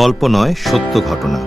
গল্প নয়, সত্য ঘটনা।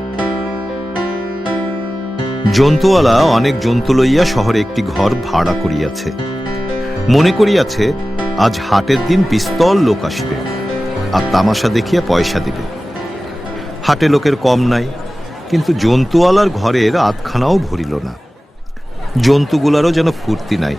জন্তুওয়ালা অনেক জন্তু লইয়া শহরে একটি ঘর ভাড়া করিয়াছে। মনে করিয়াছে, আজ হাটের দিন পিস্তল লোক আসবে, আর তামাশা দেখিয়া পয়সা দিবে। হাটে লোকের কম নাই, কিন্তু জন্তুওয়ালার ঘরের আধখানাও ভরিল না। জন্তুগুলারও যেন ফুর্তি নাই।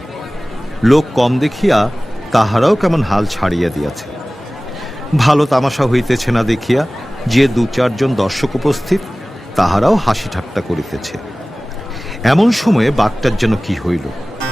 লোক কম দেখিয়া তাহারাও কেমন হাল ছাড়িয়া দিয়াছে। ভালো তামাশা হইতেছে না দেখিয়া যে দু চারজন দর্শক উপস্থিত, তাহারাও হাসি ঠাট্টা করিতেছে। এমন সময়ে বাঘটার যেন কি হইল?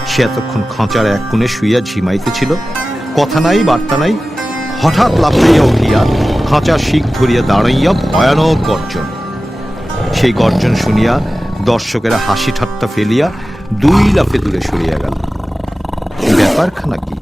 সে এতক্ষণ খাঁচার এক কোণে শুইয়া ঝিমাইতেছিল। কথা নাই, বার্তা নাই। হঠাৎ লাফাইয়া উঠিয়া খাঁচার শিখ ধরিয়া দাঁড়াইয়া ভয়ানক গর্জন। সেই গর্জন শুনিয়া দর্শকেরা হাসি ঠাট্টা ফেলিয়া দুই লাফে দূরে সরিয়া গেল। ব্যাপারখানা কি?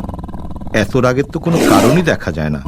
এত রাগের তো কোনো কারণই দেখা যায় না।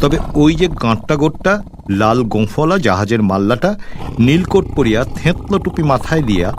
তবে ওই যে গাঁটটা গোটটা লাল গোঁফলা জাহাজের মাল্লাটা নীলকোট পরিয়া থেঁতলো টুপি মাথায় দিয়া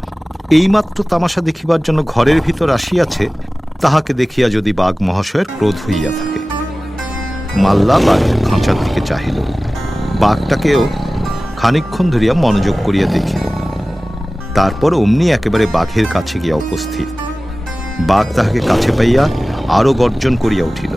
এইমাত্র তামাশা দেখিবার জন্য ঘরের ভিতর আসিয়াছে, তাহাকে দেখিয়া যদি বাঘ মহাশয়ের ক্রোধ হইয়া থাকে। মাল্লা বাঘের খাঁচার দিকে চাহিল। বাঘটাকেও খানিকক্ষণ ধরিয়া মনোযোগ করিয়া দেখিল। তারপর অমনি একেবারে বাঘের কাছে গিয়া উপস্থিত। বাঘ তাহাকে কাছে পাইয়া আরও গর্জন করিয়া উঠিল।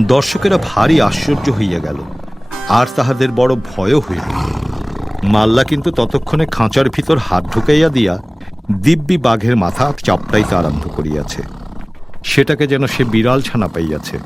দর্শকেরা ভারী আশ্চর্য হইয়া গেল। আর তাহাদের বড় ভয়ও হইল। মাল্লা কিন্তু ততক্ষণে খাঁচার ভিতর হাত ঢুকাইয়া দিয়া দিব্যি বাঘের মাথা চাপড়াইতে আরম্ভ করিয়াছে। সেটাকে যেন সে বিড়াল ছানা পাইয়াছে।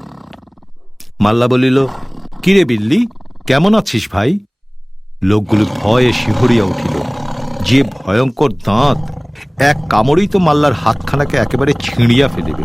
মাল্লা বলিল, কিরে বিল্লি, কেমন আছিস ভাই? লোকগুলো ভয়ে শিহরিয়া উঠিল। যে ভয়ঙ্কর দাঁত, এক কামড়েই তো মাল্লার হাতখানাকে একেবারে ছিঁড়িয়া ফেলিবে।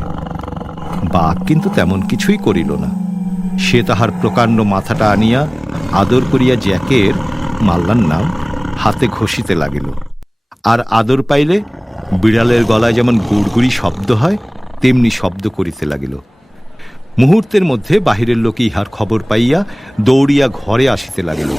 বাঘ কিন্তু তেমন কিছুই করিল না। সে তাহার প্রকাণ্ড মাথাটা আনিয়া আদর করিয়া জ্যাকের মাল্লার নাম হাতে ঘষিতে লাগিল। আর আদর পাইলে বিড়ালের গলায় যেমন গুড়গুড়ি শব্দ হয়, তেমনি শব্দ করিতে লাগিল। মুহূর্তের মধ্যে বাহিরের লোকে ইহার খবর পাইয়া দৌড়িয়া ঘরে আসিতে লাগিল।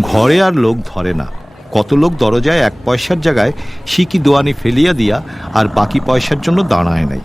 ঘরে আর লোক ধরে না। কত লোক দরজায় এক পয়সার জায়গায় সিকি দোয়ানি ফেলিয়া দিয়া আর বাকি পয়সার জন্য দাঁড়ায় নাই।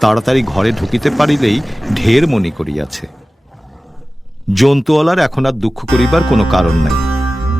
তাড়াতাড়ি ঘরে ঢুকিতে পারিলেই ঢের মনে করিয়াছে। জন্তুওয়ালার এখন আর দুঃখ করিবার কোনো কারণ নাই।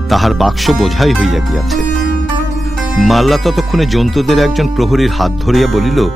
তাহার বাক্স বোঝাই হইয়া গিয়াছে। মাল্লা ততক্ষণে জন্তুদের একজন প্রহরীর হাত ধরিয়া বলিল,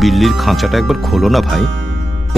বিল্লির খাঁচাটা একবার খোলো না ভাই।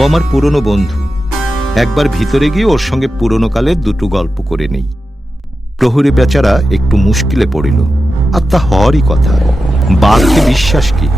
ও আমার পুরনো বন্ধু। একবার ভিতরে গিয়ে ওর সঙ্গে পুরনো কালের দুটো গল্প করে নেই। প্রহরী বেচারা একটু মুশকিলে পড়িল। আর তা হওয়ারই কথা। বাঘকে বিশ্বাস কি?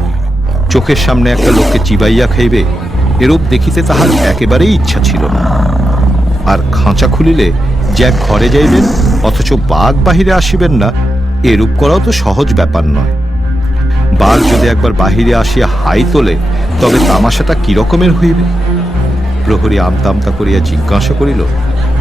চোখের সামনে একটা লোককে চিবাইয়া খাইবে, এরূপ দেখিতে তাহার একেবারেই ইচ্ছা ছিল না। আর খাঁচা খুলিলে জ্যাক ঘরে যাইবেন, অথচ বাঘ বাহিরে আসিবেন না, এরূপ করাও তো সহজ ব্যাপার নয়। বাঘ যদি একবার বাহিরে আসিয়া হাই তোলে, তবে তামাশাটা কিরকমের হইবে? প্রহরী আমতা আমতা করিয়া জিজ্ঞাসা করিল,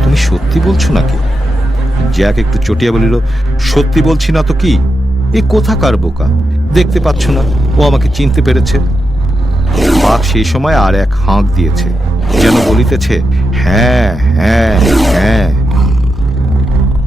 তুমি সত্যি বলছো নাকি? জ্যাক একটু চটিয়া বলিল, সত্যি বলছি না তো কি? এ কোথাকার বোকা? দেখতে পাচ্ছ না, ও আমাকে চিনতে পেরেছে। বাঘ সেই সময় আর এক হাঁক দিয়েছে। যেন বলিতেছে হ্যাঁ হ্যাঁ হ্যাঁ।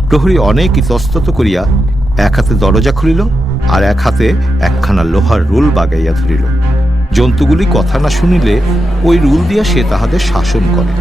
প্রহরী অনেক ইতস্তত করিয়া এক হাতে দরজা খুলিল আর এক হাতে একখানা লোহার রুল বাগাইয়া ধরিল। জন্তুগুলি কথা না শুনিলে ওই রুল দিয়া সে তাহাদের শাসন করে।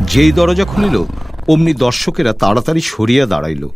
যেই দরজা খুলিল, অমনি দর্শকেরা তাড়াতাড়ি সরিয়া দাঁড়াইল।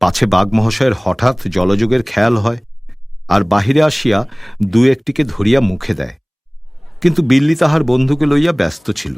পাছে বাঘ মহাশয়ের হঠাৎ জলযোগের খেয়াল হয় আর বাহিরে আসিয়া দু একটিকে ধরিয়া মুখে দেয়। কিন্তু বিল্লি তাহার বন্ধুকে লইয়া ব্যস্ত ছিল।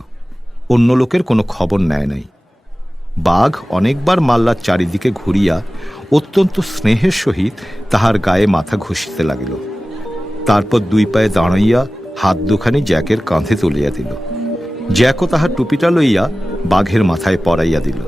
অন্য লোকের কোনো খবর নেয় নাই। বাঘ অনেকবার মাল্লার চারিদিকে ঘুরিয়া অত্যন্ত স্নেহের সহিত তাহার গায়ে মাথা ঘষিতে লাগিল। তারপর দুই পায়ে দাঁড়াইয়া হাত দুখানি জ্যাকের কাঁধে তুলিয়া দিল। জ্যাকও তাহার টুপিটা লইয়া বাঘের মাথায় পরাইয়া দিল।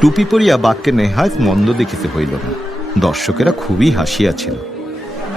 টুপি পরিয়া বাঘকে নেহায় মন্দ দেখিতে হইল না। দর্শকেরা খুবই হাসিয়াছিল।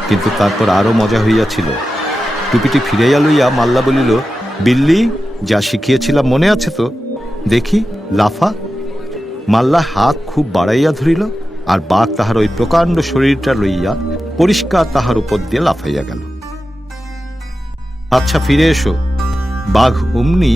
কিন্তু তারপর আরও মজা হইয়াছিল টুপিটি ফিরাইয়া লইয়া মাল্লা বলিল, বিল্লি, যা শিখিয়েছিলাম মনে আছে তো? দেখি, লাফা। মাল্লা হাত খুব বাড়াইয়া ধরিল, আর বাঘ তাহার ওই প্রকাণ্ড শরীরটা লইয়া পরিষ্কার তাহার উপর দিয়ে লাফাইয়া গেল। আচ্ছা ফিরে এসো। বাঘ অমনি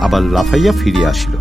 আবার লাফাইয়া ফিরে আসিল।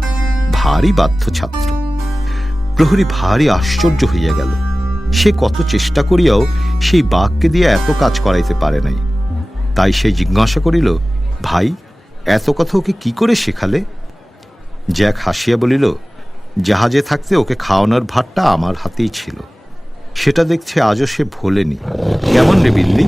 ভারী বাধ্য ছাত্র। প্রহরী ভারী আশ্চর্য হইয়া গেল। সে কত চেষ্টা করিয়াও সেই বাঘকে দিয়ে এত কাজ করাইতে পারে নাই। তাই সে জিজ্ঞাসা করিল, ভাই, এত কথা ওকে কি করে শেখালে? জ্যাক হাসিয়া বলিল, জাহাজে থাকতে ওকে খাওয়ানোর ভাতটা আমার হাতেই ছিল। সেটা দেখছে আজও সে ভোলেনি। কেমন রে বিল্লি?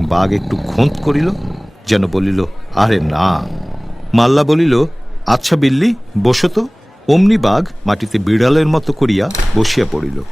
বাঘ একটু খোঁত করিল, যেন বলিল, আরে না। মাল্লা বলিল আচ্ছা বিল্লি, বসো তো। অমনি বাঘ মাটিতে বিড়ালের মতো করিয়া বসিয়া পড়িল।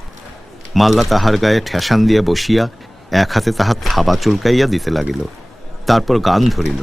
মাল্লা তাহার গায়ে ঠেসান দিয়া বসিয়া এক হাতে তাহার থাবা চুলকাইয়া দিতে লাগিল। তারপর গান ধরিল।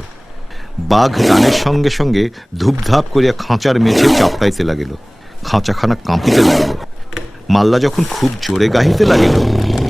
বাঘ গানের সঙ্গে সঙ্গে ধূপধাপ করিয়া খাঁচার মেঝে চাপড়াইতে লাগিল। খাঁচাখানা কাঁপিতে লাগিল। মাল্লা যখন খুব জোরে গাহিতে লাগিল,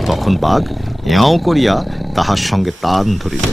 তখন বাঘ এও করিয়া তাহার সঙ্গে তান ধরিল।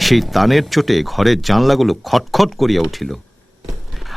সেই তানের চোটে ঘরের জানলাগুলো খটখট করিয়া উঠিল।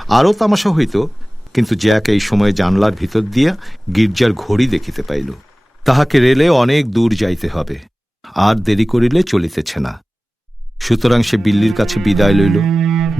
আরও তামাশা হইত, কিন্তু জ্যাক এই সময়ে জানলার ভিতর দিয়া গির্জার ঘড়ি দেখিতে পাইল। তাহাকে রেলে অনেক দূর যাইতে হবে, আর দেরি করিলে চলিতেছে না। সুতরাং সে বিল্লির কাছে বিদায় লইল।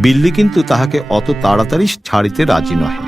বিল্লি কিন্তু তাহাকে অত তাড়াতাড়ি ছাড়িতে রাজি নহে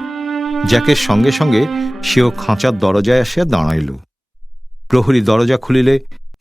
জ্যাকের সঙ্গে সঙ্গে সেও খাঁচার দরজায় আসিয়া দাঁড়াইল। প্রহরী দরজা খুলিলে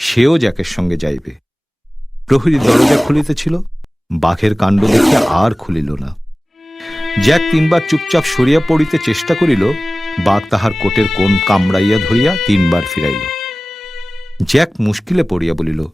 সেও জ্যাকের সঙ্গে যাইবে। প্রহরী দরজা খুলিতেছিল, বাঘের কাণ্ড দেখিয়া আর খুলিল না। জ্যাক তিনবার চুপচাপ সরিয়া পড়িতে চেষ্টা করিল বাঘ তাহার কোটের কোণ কামড়াইয়া ধরিয়া তিনবার ফিরাইল। জ্যাক মুশকিলে পড়িয়া বলিল,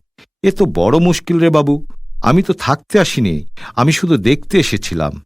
এ তো বড় মুশকিল রে বাবু, আমি তো থাকতে আসিনি, আমি শুধু দেখতে এসেছিলাম।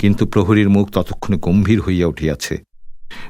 কিন্তু প্রহরীর মুখ ততক্ষণে গম্ভীর হইয়া উঠিয়াছে।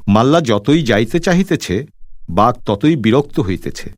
মাল্লা যতই যাইতে চাহিতেছে, বাঘ ততই বিরক্ত হইতেছে।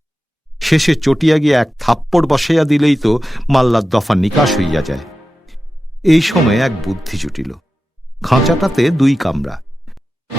শেষে চটিয়া গিয়ে এক থাপ্পড় বসাইয়া দিলেই তো মাল্লার দফা নিকাশ হইয়া যায়। এই সময় এক বুদ্ধি জুটিল। খাঁচাটাতে দুই কামরা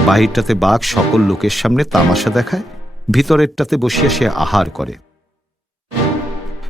বাহিরটাতে বাঘ সকল লোকের সামনে তামাশা দেখায়, ভিতরেরটাতে বসিয়া সে আহার করে।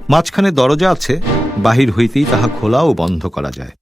মাঝখানে দরজা আছে, বাহির হইতেই তাহা খোলা ও বন্ধ করা যায়।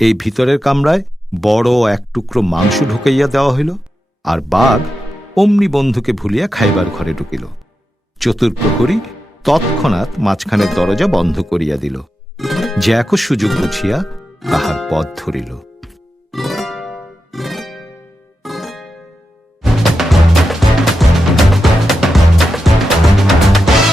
এই ভিতরের কামরায় বড় এক টুকরো মাংস ঢুকাইয়া দেওয়া হইল, আর বাঘ অমনি বন্ধুকে ভুলিয়া খাইবার ঘরে ঢুকিল। চতুর প্রহরী তৎক্ষণাৎ মাঝখানের দরজা বন্ধ করিয়া দিল। জ্যাকও সুযোগ বুঝিয়া তাহার পথ ধরিল।